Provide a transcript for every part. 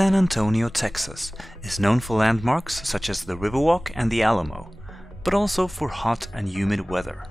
San Antonio, Texas is known for landmarks such as the Riverwalk and the Alamo, but also for hot and humid weather.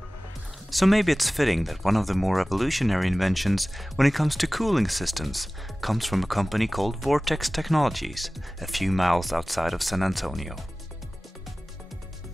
So maybe it's fitting that one of the more revolutionary inventions when it comes to cooling systems comes from a company called Vortex Technologies, a few miles outside of San Antonio.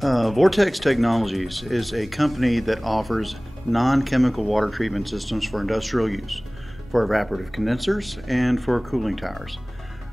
Uh, Vortex Technologies is a company that offers non-chemical water treatment systems for industrial use, for evaporative condensers and for cooling towers.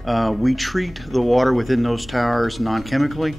Uh, we treat the water within those towers non-chemically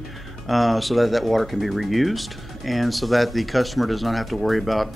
uh, so that that water can be reused and so that the customer does not have to worry about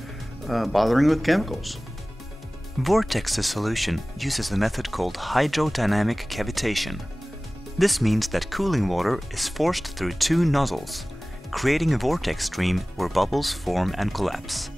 uh, bothering with chemicals. Vortex's solution uses a method called hydrodynamic cavitation. This means that cooling water is forced through two nozzles, creating a vortex stream where bubbles form and collapse.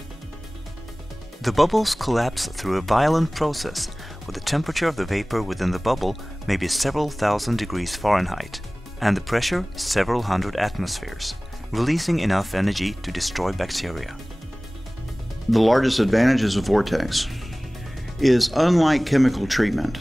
The bubbles collapse through a violent process where the temperature of the vapor within the bubble may be several thousand degrees Fahrenheit and the pressure several hundred atmospheres, releasing enough energy to destroy bacteria. The largest advantages of Vortex is unlike chemical treatment.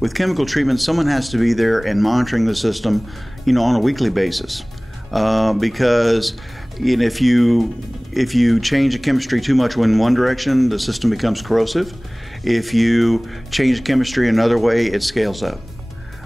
With chemical treatment, someone has to be there and monitoring the system, you know, on a weekly basis. Uh, because you know, if you if you change the chemistry too much in one direction, the system becomes corrosive. If you change the chemistry another way, it scales up.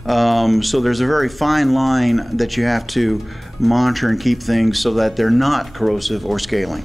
Um, so there's a very fine line that you have to monitor and keep things so that they're not corrosive or scaling.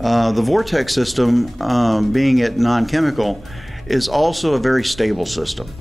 Uh, the Vortex system, um, being it non-chemical, is also a very stable system.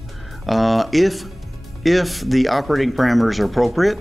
Uh, if if the operating parameters are appropriate,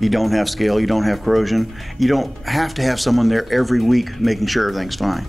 you don't have scale, you don't have corrosion, you don't have to have someone there every week making sure everything's fine.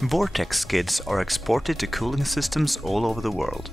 Vortex skids are exported to cooling systems all over the world.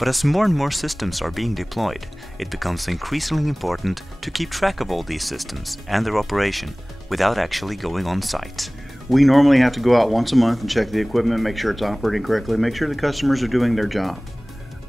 But as more and more systems are being deployed, it becomes increasingly important to keep track of all these systems and their operation without actually going on site. We normally have to go out once a month and check the equipment, make sure it's operating correctly, make sure the customers are doing their job.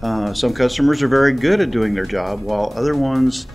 Uh, some customers are very good at doing their job, while other ones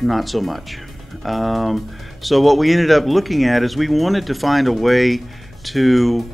not so much. Um, so what we ended up looking at is we wanted to find a way to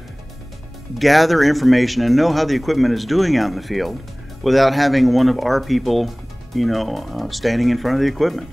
gather information and know how the equipment is doing out in the field without having one of our people, you know, uh, standing in front of the equipment.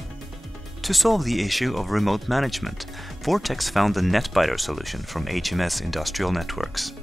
To solve the issue of remote management, Vortex found the NetBiter solution from HMS Industrial Networks.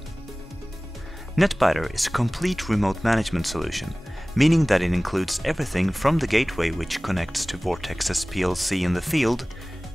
NetBiter is a complete remote management solution, meaning that it includes everything from the gateway which connects to Vortex's PLC in the field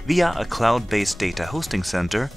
via a cloud-based data hosting center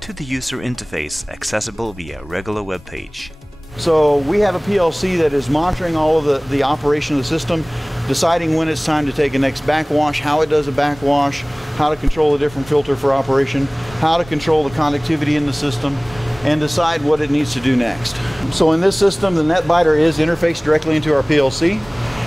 to the user interface accessible via a regular web page. So we have a PLC that is monitoring all of the, the operation of the system, deciding when it's time to take a next backwash, how it does a backwash, how to control a different filter for operation, how to control the conductivity in the system, and decide what it needs to do next. So in this system, the NetBiter is interfaced directly into our PLC,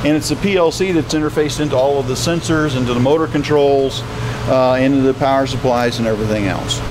and it's the PLC that's interfaced into all of the sensors, into the motor controls, uh, into the power supplies and everything else.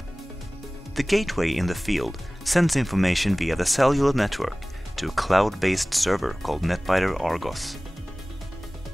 The gateway in the field sends information via the cellular network to a cloud-based server called NetBiter Argos.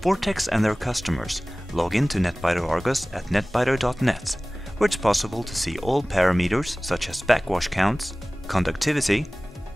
Vortex and their customers log into NetBiter Argos at netbiter.net, where it's possible to see all parameters such as backwash counts, conductivity,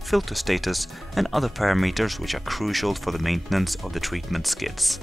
filter status and other parameters which are crucial for the maintenance of the treatment skids.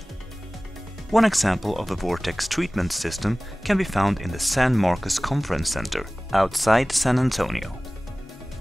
One example of a Vortex treatment system can be found in the San Marcos Conference Center outside San Antonio.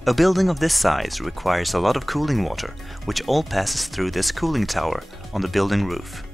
A building of this size requires a lot of cooling water, which all passes through this cooling tower on the building roof.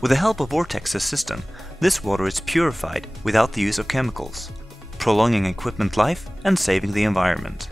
With the help of Vortex's system, this water is purified without the use of chemicals, prolonging equipment life and saving the environment.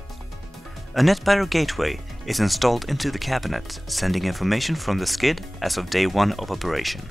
A NetBiter gateway is installed into the cabinet, sending information from the skid as of day one of operation.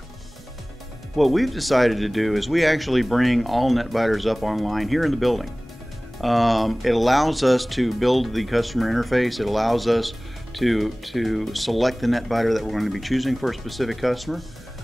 What we've decided to do is we actually bring all NetBiters up online here in the building. Um, it allows us to build the customer interface. It allows us to, to select the NetBiter that we're going to be choosing for a specific customer,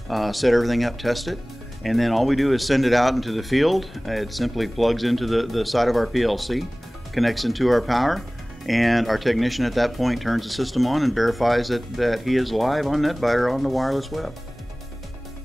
uh, set everything up, test it, and then all we do is send it out into the field. It simply plugs into the, the side of our PLC, connects into our power, and our technician at that point turns the system on and verifies that, that he is live on NetBiter on the wireless web.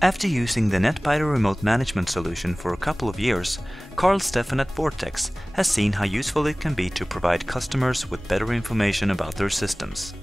After using the NetBiter remote management solution for a couple of years, Carl Steffen at Vortex has seen how useful it can be to provide customers with better information about their systems.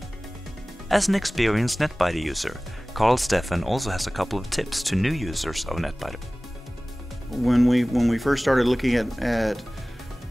As an experienced NetBiter user, Carl Steffen also has a couple of tips to new users of NetBiter. When we when we first started looking at at,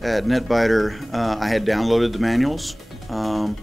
at NetBiter, uh, I had downloaded the manuals. Um,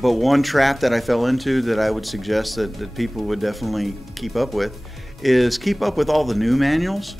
but one trap that I fell into that I would suggest that, that people would definitely keep up with is keep up with all the new manuals.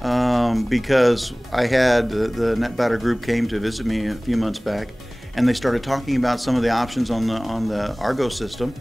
Um, because I had the, the NetBiter group came to visit me a few months back, and they started talking about some of the options on the on the Argos system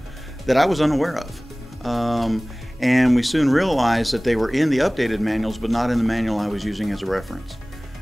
that I was unaware of. Um, and we soon realized that they were in the updated manuals, but not in the manual I was using as a reference.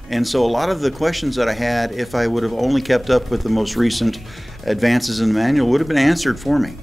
And so a lot of the questions that I had, if I would have only kept up with the most recent advances in the manual, would have been answered for me.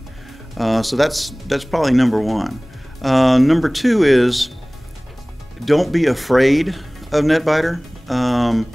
Uh, so that's that's probably number one. Uh, number two is don't be afraid of NetBiter. Um,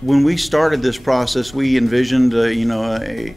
when we started this process, we envisioned, uh, you know, a,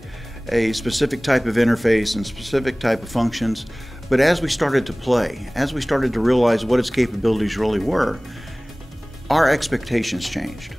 a specific type of interface and specific type of functions. But as we started to play, as we started to realize what its capabilities really were, our expectations changed.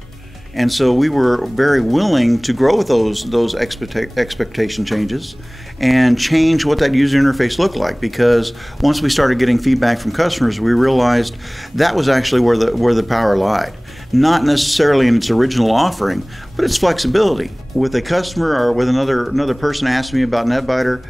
And so we were very willing to grow with those those expecta expectation changes and change what that user interface looked like because once we started getting feedback from customers, we realized that was actually where the where the power lied. Not necessarily in its original offering, but its flexibility. With a customer or with another another person asking me about NetBiter,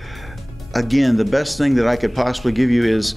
again, the best thing that I could possibly give you is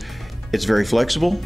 it's very flexible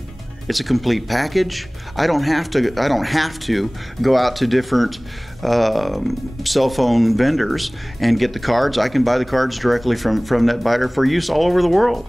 it's a complete package. I don't have to. I don't have to go out to different um, cell phone vendors and get the cards. I can buy the cards directly from from NetBiter for use all over the world.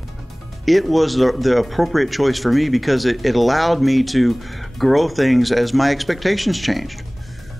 It was the, the appropriate choice for me because it, it allowed me to grow things as my expectations changed.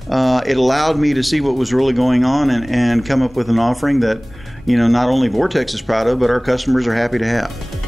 Uh, it allowed me to see what was really going on and, and come up with an offering that, you know, not only Vortex is proud of, but our customers are happy to have.